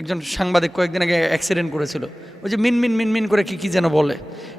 একজন সাংবাদিক কয়েকদিন আগে অ্যাক্সিডেন্ট করেছিল। ওই যে মিন মিন মিন মিন করে কি কি যেন বলে।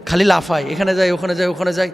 খালি লাফায় এখানে যায় ওখানে যায় ওখানে যায়।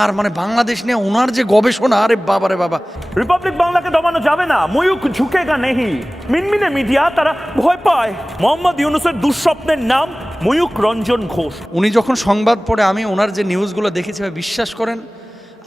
আর মানে বাংলাদেশ নিয়ে ওনার যে গবেষণা আরে বাবা রে বাবা। রিপাবলিক বাংলাকে দমানো যাবে না ময়ূক ঝুঁকেগা নেহি। মিনমিনে মিডিয়া তারা ভয় পায়। মোহাম্মদ ইউনুসের দুঃস্বপ্নের নাম ময়ূক রঞ্জন ঘোষ। উনি যখন সংবাদ পড়ে আমি ওনার যে নিউজগুলো দেখেছি বিশ্বাস করেন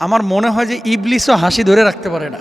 আমার মনে হয় যে ইবলিসও হাসি ধরে রাখতে পারে না।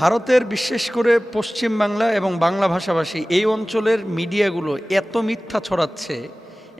ভারতের বিশেষ করে পশ্চিম বাংলা এবং বাংলা ভাষাভাষী এই অঞ্চলের মিডিয়াগুলো এত মিথ্যা ছড়াচ্ছে,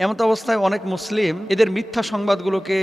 এমত অবস্থায় অনেক মুসলিম এদের মিথ্যা সংবাদগুলোকে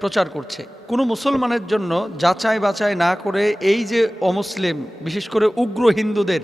প্রচার করছে। কোনো মুসলমানের জন্য যাচাই বাছাই না করে এই যে অমুসলিম, বিশেষ করে উগ্র হিন্দুদের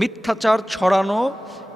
মিথ্যাচার ছড়ানো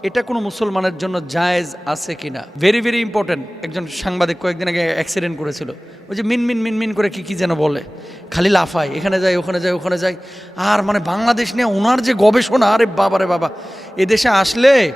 এটা কোনো মুসলমানের জন্য জায়েজ আছে কি না ভেরি ভেরি ইম্পর্ট্যান্ট একজন সাংবাদিক কয়েকদিন আগে অ্যাক্সিডেন্ট করেছিল। ওই যে মিন মিন মিন মিন করে কি কি যেন বলে। খালি লাফায়, এখানে যায়, ওখানে যায় ওখানে যায়। আর মানে বাংলাদেশ নিয়ে ওনার যে গবেষণা, আরে বাবা রে বাবা। এদেশে আসলে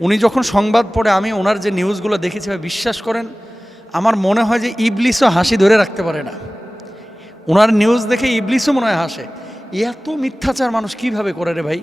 উনি যখন সংবাদ পড়ে, আমি ওনার যে নিউজগুলো দেখেছি, ভাই, বিশ্বাস করেন, আমার মনে হয় যে ইবলিসও হাসি ধরে রাখতে পারে না। ওনার নিউজ দেখে ইবলিসও মনে হয় হাসে। এত মিথ্যাচার মানুষ কীভাবে করে রে ভাই?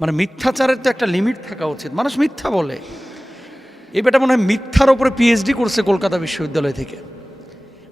মানে মিথ্যাচারের তো একটা লিমিট থাকা উচিত। মানুষ মিথ্যা বলে। এই বেটা মনে হয় মিথ্যার ওপরে পিএইচডি করছে কলকাতা বিশ্ববিদ্যালয় থেকে।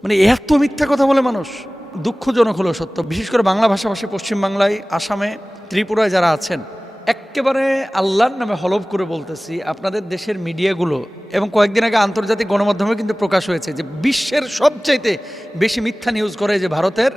মানে এত মিথ্যা কথা বলে মানুষ। দুঃখজনক হলো সত্য। বিশেষ করে বাংলা ভাষাভাষী পশ্চিমবাংলায়, আসামে, ত্রিপুরায় যারা আছেন একেবারে আল্লাহর নামে হলফ করে বলতেছি, আপনাদের দেশের মিডিয়াগুলো এবং কয়েকদিন আগে আন্তর্জাতিক গণমাধ্যমে কিন্তু প্রকাশ হয়েছে যে বিশ্বের সবচাইতে বেশি মিথ্যা নিউজ করে যে ভারতের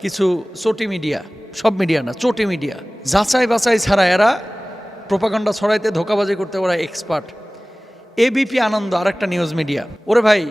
কিছু চটি মিডিয়া। সব মিডিয়া না, চটি মিডিয়া। যাচাই বাছাই ছাড়া এরা প্রোপাগান্ডা ছড়াইতে ধোকাবাজি করতে ওরা এক্সপার্ট এবিপি আনন্দ, আরেকটা নিউজ মিডিয়া ওরে ভাই,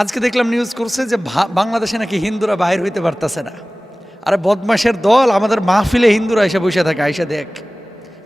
আজকে দেখলাম নিউজ করছে যে বাংলাদেশে নাকি হিন্দুরা বাইর হইতে পারতেছে না। আরে বদমাসের দল, আমাদের মাহফিলে হিন্দুরা এসে বসে থাকে, আইসা দেখ।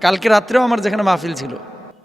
কালকে রাত্রেও আমার যেখানে মাহফিল ছিল,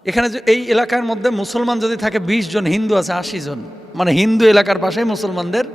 এখানে যে এই এলাকার মধ্যে মুসলমান যদি থাকে বিশ জন, হিন্দু আছে আশি জন। মানে হিন্দু এলাকার পাশেই মুসলমানদের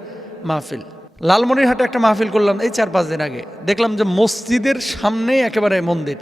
মাহফিল। লালমনিরহাটে একটা মাহফিল করলাম এই চার পাঁচ দিন আগে। দেখলাম যে মসজিদের সামনেই একেবারে মন্দির।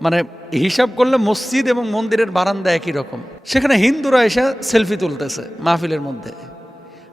মানে হিসাব করলে মসজিদ এবং মন্দিরের বারান্দা একই রকম। সেখানে হিন্দুরা এসে সেলফি তুলতেছে মাহফিলের মধ্যে।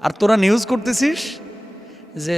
আর তোরা নিউজ করতেছিস যে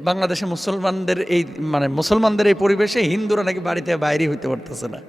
বাংলাদেশে মুসলমানদের এই মানে মুসলমানদের এই পরিবেশে হিন্দুরা নাকি বাড়িতে বাইরে হইতে পারতেছে না।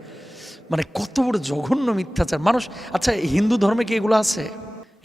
মানে কত বড় জঘন্য মিথ্যাচার। মানুষ আচ্ছা হিন্দু ধর্মে কি এগুলো আছে?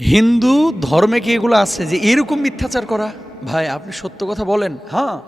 হিন্দু ধর্মে কি এগুলো আছে যে এরকম মিথ্যাচার করা? ভাই, আপনি সত্য কথা বলেন। হ্যাঁ।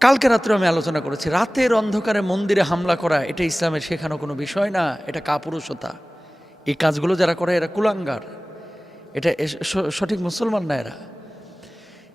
কালকে রাত্রে আমি আলোচনা করেছি, রাতের অন্ধকারে মন্দিরে হামলা করা, এটা ইসলামের শেখানো কোনো বিষয় না, এটা কাপুরুষতা। এই কাজগুলো যারা করে, এরা কুলাঙ্গার। এটা সঠিক মুসলমান না এরা?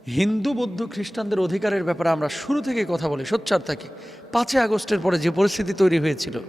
হিন্দু, বৌদ্ধ, খ্রিস্টানদের অধিকারের ব্যাপারে আমরা শুরু থেকে কথা বলি, সোচ্চার থাকি। পাঁচই আগস্টের পরে যে পরিস্থিতি তৈরি হয়েছিল,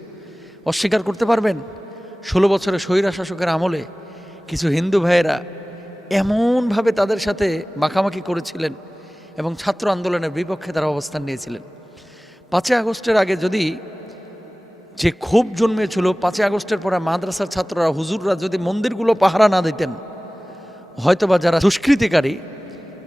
অস্বীকার করতে পারবেন? ষোলো বছরের স্বৈরা শাসকের আমলে কিছু হিন্দু ভাইয়েরা এমনভাবে তাদের সাথে মাখামাখি করেছিলেন এবং ছাত্র আন্দোলনের বিপক্ষে তারা অবস্থান নিয়েছিলেন। পাঁচই আগস্টের আগে যদি যে ক্ষোভ জন্মেছিল, পাঁচই আগস্টের পরে মাদ্রাসার ছাত্ররা, হুজুররা যদি মন্দিরগুলো পাহারা না দিতেন, হয়তোবা যারা দুষ্কৃতিকারী,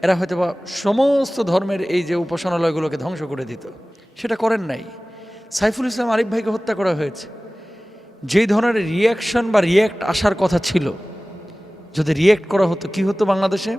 এরা হয়তোবা সমস্ত ধর্মের এই যে উপাসনালয়গুলোকে ধ্বংস করে দিত। সেটা করেন নাই। সাইফুল ইসলাম আরিফ ভাইকে হত্যা করা হয়েছে। যেই ধরনের রিয়াকশন বা রিয়্যাক্ট আসার কথা ছিল যদি রিয়েক্ট করা হতো, কি হতো বাংলাদেশে?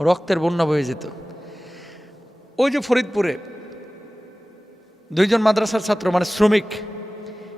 রক্তের বন্যা বয়ে যেত। ওই যে ফরিদপুরে দুইজন মাদ্রাসার ছাত্র মানে শ্রমিক,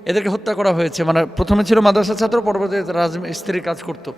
এদেরকে হত্যা করা হয়েছে। মানে প্রথমে ছিল মাদ্রাসার ছাত্র পরবর্তী রাজ রাজমিস্ত্রির কাজ করতো।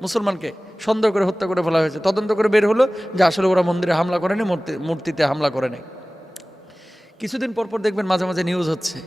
মুসলমানকে সন্দেহ করে হত্যা করে ফেলা হয়েছে। তদন্ত করে বের হলো যে আসলে ওরা মন্দিরে হামলা করেনি, মূর্তি, মূর্তিতে হামলা করে করেনি। কিছুদিন পরপর দেখবেন মাঝে মাঝে নিউজ হচ্ছে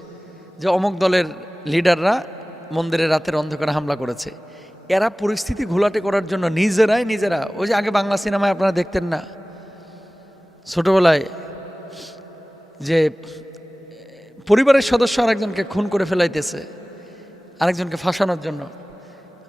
যে অমুক দলের লিডাররা মন্দিরে রাতের অন্ধকারে হামলা করেছে। এরা পরিস্থিতি ঘোলাটে করার জন্য নিজেরাই নিজেরা, ওই যে আগে বাংলা সিনেমায় আপনারা দেখতেন না, ছোটবেলায় যে পরিবারের সদস্য আরেকজনকে খুন করে ফেলাইতেছে, আরেকজনকে ফাঁসানোর জন্য।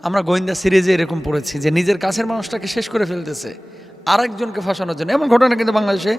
আমরা গোয়েন্দা সিরিজে এরকম পড়েছি যে নিজের কাছের মানুষটাকে শেষ করে ফেলতেছে, আরেকজনকে ফাঁসানোর জন্য। এমন ঘটনা কিন্তু বাংলাদেশে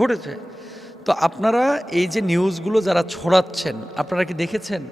ঘটেছে। তো আপনারা এই যে নিউজগুলো যারা ছড়াচ্ছেন, আপনারা কি দেখেছেন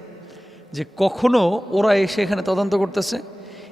যে কখনো ওরা এসে এখানে তদন্ত করতেছে?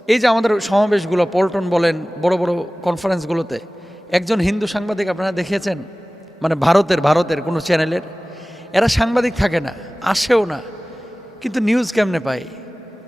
এই যে আমাদের সমাবেশগুলো, পল্টন বলেন, বড় বড় কনফারেন্সগুলোতে একজন হিন্দু সাংবাদিক আপনারা দেখেছেন মানে ভারতের ভারতের কোনো চ্যানেলের এরা সাংবাদিক থাকে না, আসেও না, কিন্তু নিউজ কেমনে পায়?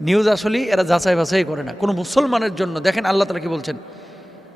নিউজ আসলেই এরা যাচাই বাছাই করে না। কোনো মুসলমানের জন্য, দেখেন আল্লাহ তালা কি বলছেন,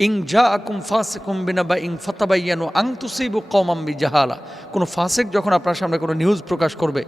ইং জা আকুম ফাসে কুম্বিনা বা ইং ফতাবাইয়ানো আং তুসিবু কমাম্বি জাহালা কোনো ফাসেক যখন আপনার সামনে কোনো নিউজ প্রকাশ করবে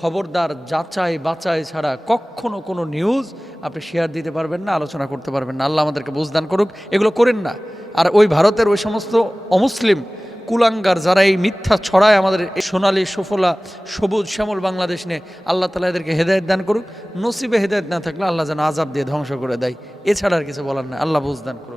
খবরদার যাচাই বাচাই ছাড়া কখনো কোনো নিউজ আপনি শেয়ার দিতে পারবেন না, আলোচনা করতে পারবেন না। আল্লাহ আমাদেরকে বুঝদান করুক। এগুলো করেন না। আর ওই ভারতের ওই সমস্ত অমুসলিম কুলাঙ্গার যারা এই মিথ্যা ছড়ায় আমাদের এই সোনালী সুফলা সবুজ শ্যামল বাংলাদেশ নিয়ে, আল্লাহ তালা এদেরকে হেদায়ত দান করুক। নসিবে হেদায়ত না থাকলে আল্লাহ যেন আজাব দিয়ে ধ্বংস করে দেয়। এছাড়া আর কিছু বলার না আল্লাহ বুঝদান করুক।